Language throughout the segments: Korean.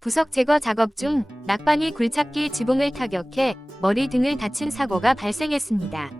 부석 제거 작업 중 낙반이 굴착기 지붕을 타격해 머리 등을 다친 사고가 발생했습니다.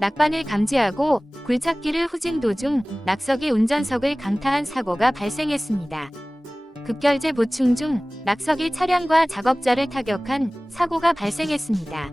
낙반을 감지하고 굴착기를 후진 도중 낙석이 운전석을 강타한 사고가 발생했습니다. 급결제 보충 중 낙석이 차량과 작업자를 타격한 사고가 발생했습니다.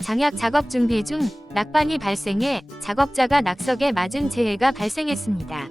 장약 작업 준비 중 낙반이 발생해 작업자가 낙석에 맞은 재해가 발생했습니다.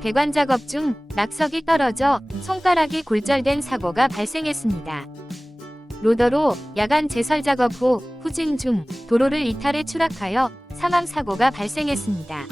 배관 작업 중 낙석이 떨어져 손가락이 골절된 사고가 발생했습니다. 로더로 야간 제설 작업 후 후진 중 도로를 이탈해 추락하여 사망 사고가 발생했습니다.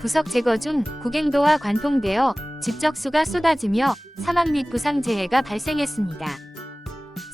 부석 제거 중 구갱도와 관통되어 집적수가 쏟아지며 사망 및 부상 재해가 발생했습니다.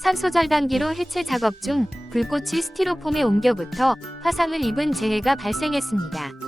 산소 절단기로 해체 작업 중 불꽃이 스티로폼에 옮겨 붙어 화상을 입은 재해가 발생했습니다.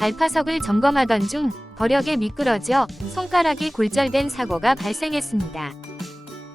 발파석을 점검하던 중 버력에 미끄러져 손가락이 골절된 사고가 발생했습니다.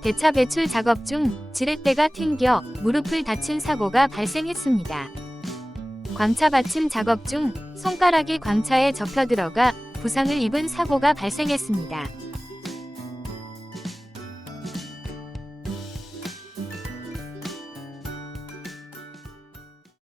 대차 배출 작업 중 지렛대가 튕겨 무릎을 다친 사고가 발생했습니다. 광차 받침 작업 중 손가락이 광차에 접혀 들어가 부상을 입은 사고가 발생했습니다.